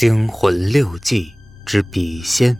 惊魂六记之笔仙，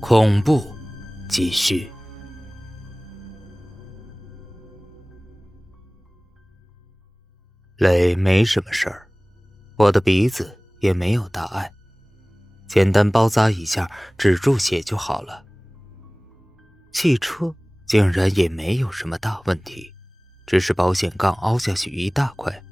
恐怖继续。磊没什么事儿，我的鼻子也没有大碍，简单包扎一下，止住血就好了。汽车竟然也没有什么大问题，只是保险杠凹下去一大块。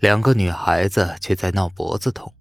两个女孩子却在闹脖子痛，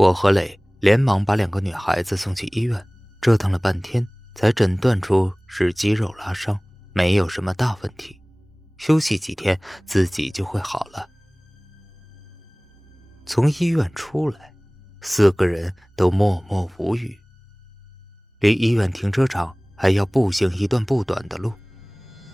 我和磊连忙把两个女孩子送去医院，折腾了半天才诊断出是肌肉拉伤，没有什么大问题。休息几天，自己就会好了。从医院出来，四个人都默默无语。离医院停车场还要步行一段不短的路，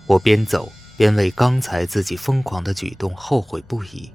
我边走边为刚才自己疯狂的举动后悔不已，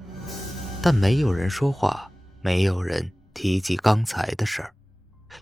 但没有人说话，没有人提及刚才的事儿，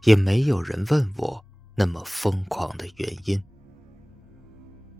也没有人问我那么疯狂的原因。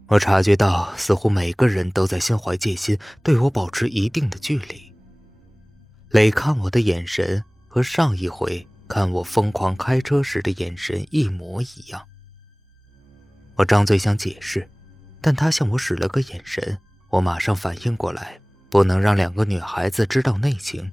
我察觉到，似乎每个人都在心怀戒心，对我保持一定的距离。磊看我的眼神和上一回看我疯狂开车时的眼神一模一样。我张嘴想解释，但他向我使了个眼神，我马上反应过来，不能让两个女孩子知道内情。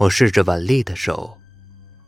我试着挽丽的手，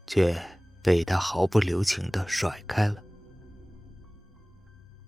却被他毫不留情的甩开了。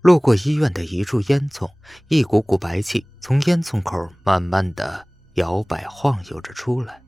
路过医院的一处烟囱，一股股白气从烟囱口慢慢的摇摆晃悠着出来，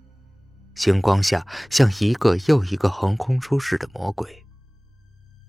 星光下像一个又一个横空出世的魔鬼。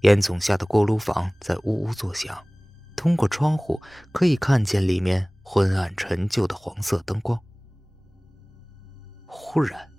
烟囱下的锅炉房在呜呜作响，通过窗户可以看见里面昏暗陈旧的黄色灯光。忽然，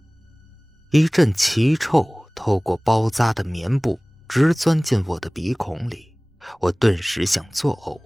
一阵奇臭透过包扎的棉布直钻进我的鼻孔里。我顿时想作呕，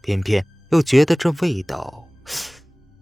偏偏又觉得这味道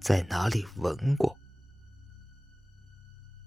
在哪里闻过。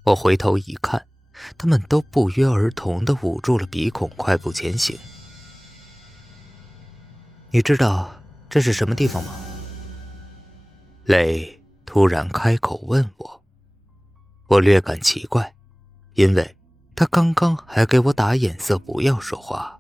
我回头一看，他们都不约而同的捂住了鼻孔，快步前行。你知道这是什么地方吗？磊突然开口问我，我略感奇怪，因为他刚刚还给我打眼色，不要说话，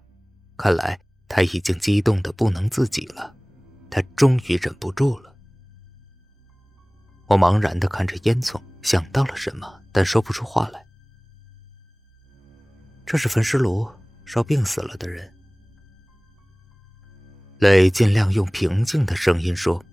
看来。他已经激动的不能自己了，他终于忍不住了。我茫然的看着烟囱，想到了什么，但说不出话来。这是焚尸炉，烧病死了的人。磊尽量用平静的声音说，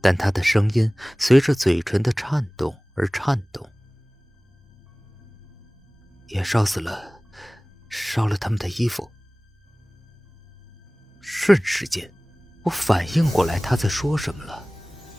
但他的声音随着嘴唇的颤动而颤动。也烧死了，烧了他们的衣服。瞬时间，我反应过来他在说什么了。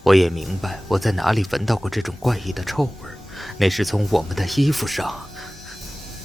我也明白我在哪里闻到过这种怪异的臭味那是从我们的衣服上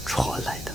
传来的。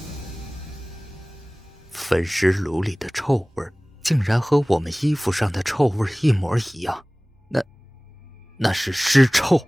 焚尸炉里的臭味竟然和我们衣服上的臭味一模一样，那，那是尸臭。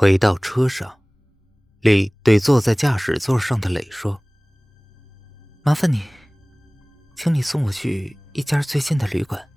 回到车上，李对坐在驾驶座上的磊说。麻烦你，请你送我去一家最近的旅馆。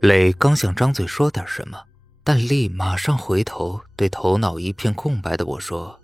磊刚想张嘴说点什么，但丽马上回头对头脑一片空白的我说：“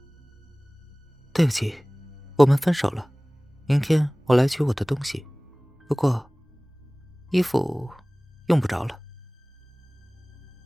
对不起，我们分手了。明天我来取我的东西，不过衣服用不着了。”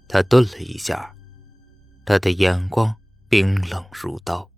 他顿了一下，他的眼光冰冷如刀。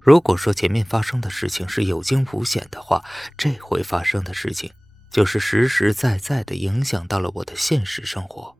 如果说前面发生的事情是有惊无险的话，这回发生的事情就是实实在在的影响到了我的现实生活。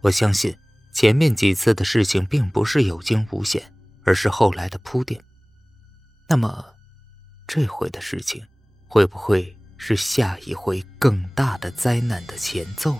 我相信前面几次的事情并不是有惊无险，而是后来的铺垫。那么，这回的事情会不会是下一回更大的灾难的前奏？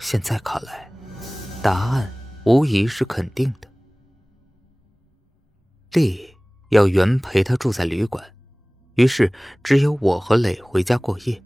现在看来，答案无疑是肯定的。丽要原陪他住在旅馆，于是只有我和磊回家过夜。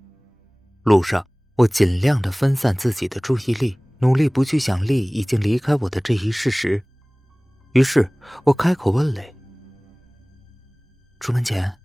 路上，我尽量的分散自己的注意力，努力不去想丽已经离开我的这一事实。于是我开口问磊：“出门前，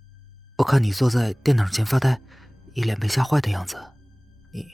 我看你坐在电脑前发呆，一脸被吓坏的样子，你，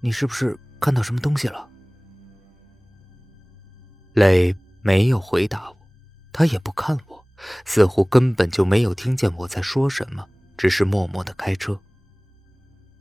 你是不是看到什么东西了？磊没有回答我，他也不看我，似乎根本就没有听见我在说什么，只是默默的开车。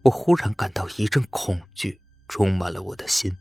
我忽然感到一阵恐惧充满了我的心。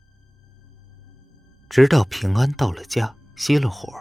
直到平安到了家，熄了火，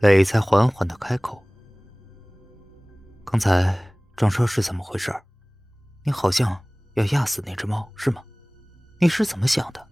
磊才缓缓的开口：“刚才撞车是怎么回事？你好像要压死那只猫，是吗？你是怎么想的？”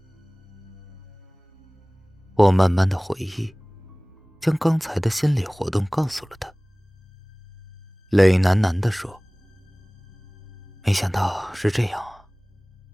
我慢慢的回忆，将刚才的心理活动告诉了他。磊喃喃的说：“没想到是这样啊，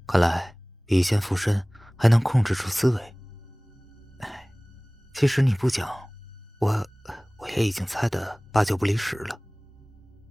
看来笔仙附身还能控制住思维。哎，其实你不讲，我我也已经猜的八九不离十了。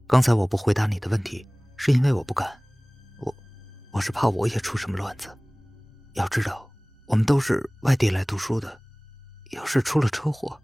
刚才我不回答你的问题，是因为我不敢，我我是怕我也出什么乱子。要知道，我们都是外地来读书的。”要是出了车祸，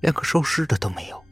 连个收尸的都没有。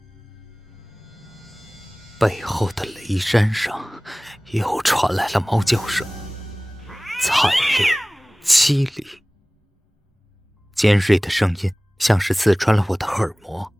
背后的雷山上又传来了猫叫声，惨烈、凄厉、尖锐的声音，像是刺穿了我的耳膜，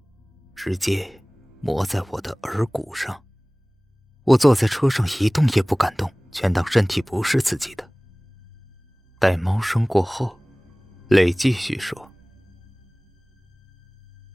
直接磨在我的耳骨上。我坐在车上一动也不敢动，全当身体不是自己的。待猫声过后，雷继续说。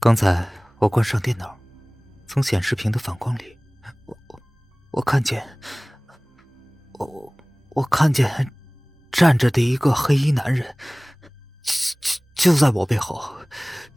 刚才我关上电脑，从显示屏的反光里，我我我看见，我我看见站着的一个黑衣男人，就就在我背后，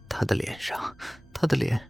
他的脸上，他的脸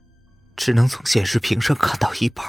只能从显示屏上看到一半，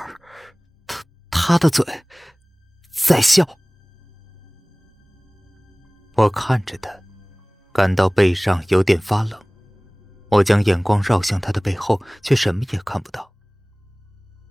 他他的嘴在笑，我看着他，感到背上有点发冷。我将眼光绕向他的背后，却什么也看不到。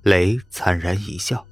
雷惨然一笑：“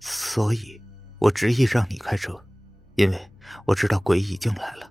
所以，我执意让你开车，因为我知道鬼已经来了，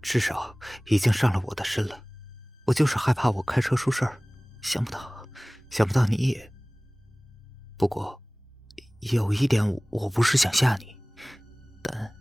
至少已经上了我的身了。我就是害怕我开车出事儿。想不到，想不到你也……不过，有一点，我不是想吓你，但，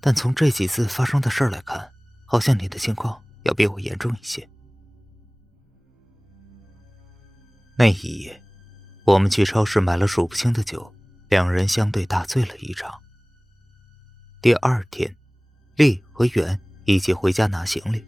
但从这几次发生的事儿来看，好像你的情况……”要比我严重一些。那一夜，我们去超市买了数不清的酒，两人相对大醉了一场。第二天，丽和袁一起回家拿行李，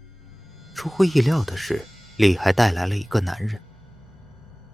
出乎意料的是，丽还带来了一个男人。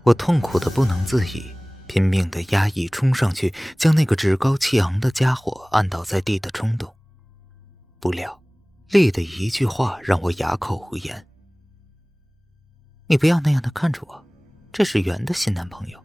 我痛苦的不能自已，拼命的压抑冲上去将那个趾高气昂的家伙按倒在地的冲动，不料。丽的一句话让我哑口无言。你不要那样的看着我，这是袁的新男朋友。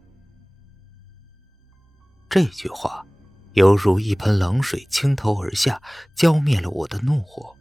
这句话犹如一盆冷水倾头而下，浇灭了我的怒火。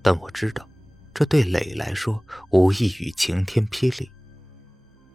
但我知道，这对磊来说无异于晴天霹雳。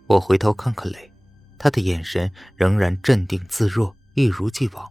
我回头看看磊，他的眼神仍然镇定自若，一如既往，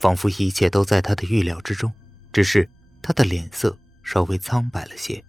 仿佛一切都在他的预料之中，只是。他的脸色稍微苍白了些，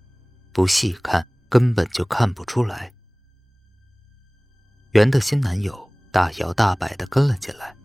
不细看根本就看不出来。袁的新男友大摇大摆的跟了进来，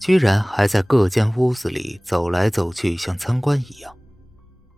居然还在各间屋子里走来走去，像参观一样。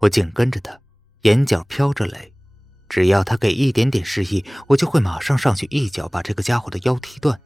我紧跟着他，眼角飘着泪。只要他给一点点示意，我就会马上上去一脚把这个家伙的腰踢断。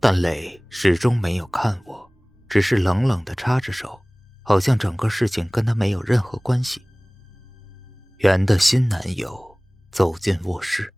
但磊始终没有看我，只是冷冷的插着手。好像整个事情跟他没有任何关系。袁的新男友走进卧室，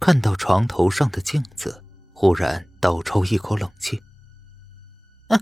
看到床头上的镜子，忽然倒抽一口冷气：“嗯，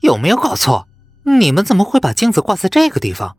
有没有搞错？你们怎么会把镜子挂在这个地方？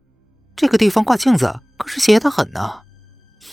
这个地方挂镜子可是邪得很呢。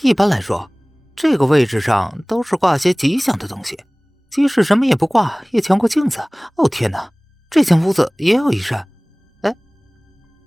一般来说，这个位置上都是挂些吉祥的东西，即使什么也不挂，也强过镜子。哦天哪，这间屋子也有一扇。”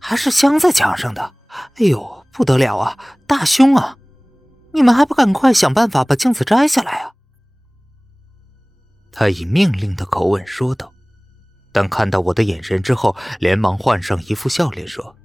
还是镶在墙上的，哎呦，不得了啊！大凶啊！你们还不赶快想办法把镜子摘下来啊！他以命令的口吻说道，但看到我的眼神之后，连忙换上一副笑脸说：“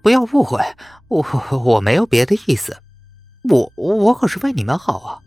不要误会，我我没有别的意思，我我可是为你们好啊！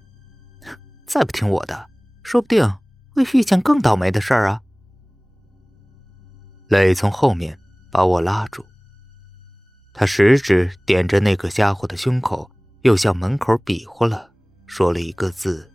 再不听我的，说不定会遇见更倒霉的事儿啊！”磊从后面。把我拉住，他食指点着那个家伙的胸口，又向门口比划了，说了一个字：“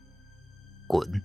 滚。”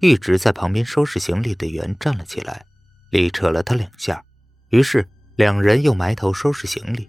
一直在旁边收拾行李的袁站了起来，力扯了他两下，于是两人又埋头收拾行李。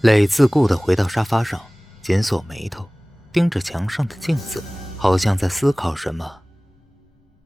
磊自顾地回到沙发上，紧锁眉头，盯着墙上的镜子，好像在思考什么。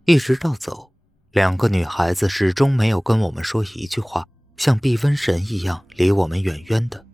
一直到走，两个女孩子始终没有跟我们说一句话，像避瘟神一样离我们远远的。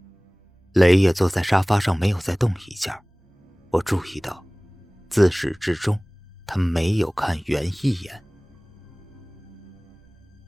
雷也坐在沙发上，没有再动一下。我注意到，自始至终。他没有看袁一眼。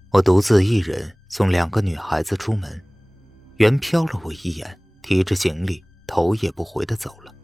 我独自一人送两个女孩子出门，袁瞟了我一眼，提着行李，头也不回的走了。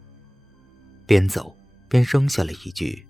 边走边扔下了一句：“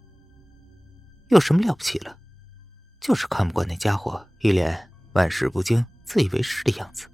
有什么了不起了？就是看不惯那家伙一脸万事不惊、自以为是的样子。”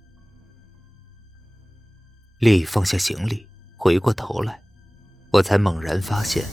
丽放下行李，回过头来，我才猛然发现，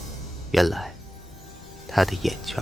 原来。他的眼圈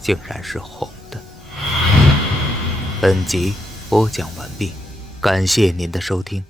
竟然是红的。本集播讲完毕，感谢您的收听。